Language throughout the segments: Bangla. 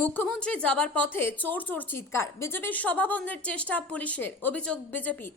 মুখ্যমন্ত্রী যাবার পথে চোর চোর চিৎকার। বিজেপির সভা বন্ধের চেষ্টা, পুলিশের অভিযোগ বিজেপির।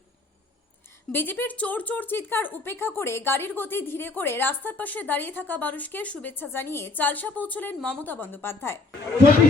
বিজেপির চোর চোর চিৎকার উপেক্ষা করে গাড়ির গতি ধীরে করে রাস্তার পাশে দাঁড়িয়ে থাকা মানুষকে শুভেচ্ছা জানিয়ে চালসা পৌঁছলেন মমতা বন্দ্যোপাধ্যায়। প্রতি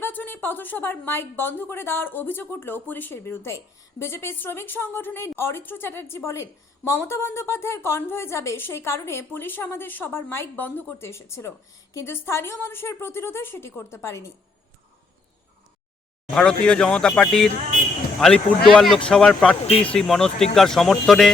নির্বাচনী পথসভার মাইক বন্ধ করে দেওয়ার অভিযোগ উঠল পুলিশের বিরুদ্ধে। বিজেপির শ্রমিক সংগঠনের অরিত্র চ্যাটার্জি বলেন, মমতা বন্দ্যোপাধ্যায়ের কনভয়ে যাবে সেই কারণে পুলিশ আমাদের সবার মাইক বন্ধ করতে এসেছিল। কিন্তু স্থানীয় মানুষের প্রতিরোধে সেটি করতে পারেনি। ভারতীয় জনতা পার্টির আলিপুরদুয়ার লোকসভার প্রার্থী শ্রী মনোজ টিগ্গার সমর্থনে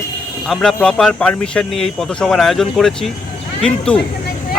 আমরা প্রপার পারমিশন নিয়ে এই পথসভার আয়োজন করেছি। কিন্তু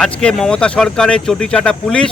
আজকে মমতা সরকারের চটিচাটা পুলিশ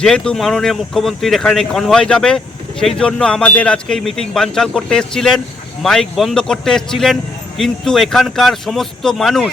যেহেতু মাননীয় মুখ্যমন্ত্রীর এখানে কনভয় যাবে, সেই জন্য আমাদের আজকে এই মিটিং বানচাল করতে এসেছিলেন মাইক বন্ধ করতে এসেছিলেন, কিন্তু এখানকার সমস্ত মানুষ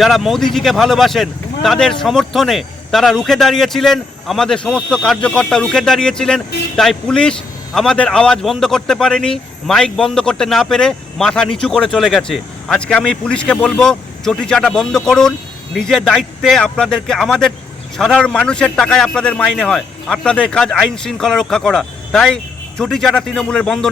যারা মোদিজিকে ভালোবাসেন, তাদের সমর্থনে তারা রুখে দাঁড়িয়েছিলেন, আমাদের সমস্ত কার্যকর্তা রুখে দাঁড়িয়েছিলেন, তাই পুলিশ আমাদের আওয়াজ বন্ধ করতে পারেনি মাইক বন্ধ করতে না পেরে মাথা নিচু করে চলে গেছে। আজকে আমি পুলিশকে বলব চটিচাটা বন্ধ করুন, নিজের দায়িত্বে আপনাদেরকে, আমাদের সাধারণ মানুষের টাকায় আপনাদের মাইনে হয় আপনাদের কাজ আইন শৃঙ্খলা রক্ষা করা। তাই চটিচাটা তৃণমূলের বন্ধ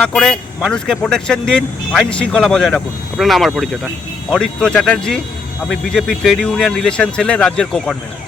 না করে মানুষকে প্রোটেকশন দিন আইন শৃঙ্খলা বজায় রাখুন। আপনার নাম আর পরিচয়টা? অরিত্র চ্যাটার্জি আমি বিজেপি ট্রেড ইউনিয়ন রিলেশন সেলের রাজ্যের কো কনভেনার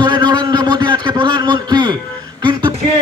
ধরে নরেন্দ্র মোদী আজকে প্রধানমন্ত্রী কিন্তু কে?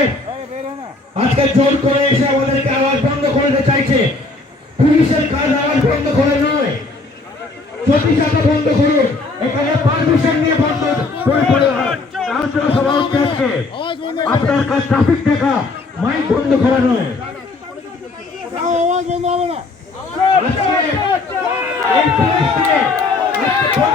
আজকে জোর করে এসে আমাদেরকে আওয়াজ বন্ধ করতে চাইছে। পুলিশের কাজ আওয়াজ বন্ধ করে নয়। চটি চাকা বন্ধ করুন। এখানে পারমিশন নিয়ে বন্ধ করে আপনার কাজ ট্রাফিক দেখা মাইক বন্ধ করা নয় আওয়াজ বন্ধ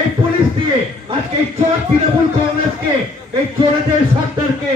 এই পুলিশ দিয়ে আজকে এই চোর কংগ্রেসকে, এই চোরেদের সরকারকে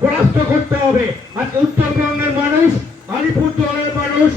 পরাস্ত করতে হবে। আজকে উত্তরবঙ্গের মানুষ, আলিপুরদুয়ারের মানুষ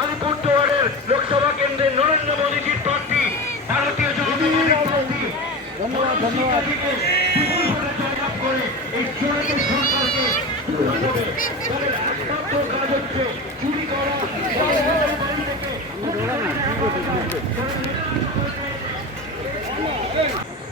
আলিপুরদুয়ারের লোকসভা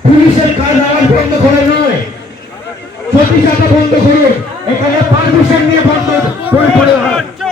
পুলিশের কাজ আওয়াজ বন্ধ করে নয়। চাকা বন্ধ করুন। এখানে পারমিশন নিয়ে বন্ধ করে পড়ে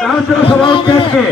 আলোচনা সভা হচ্ছে আজকে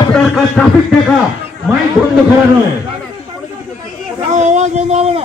আপনার কাজ ট্রাফিক দেখা। মাইক বন্ধ করা নয়। আওয়াজ বন্ধ হবে না।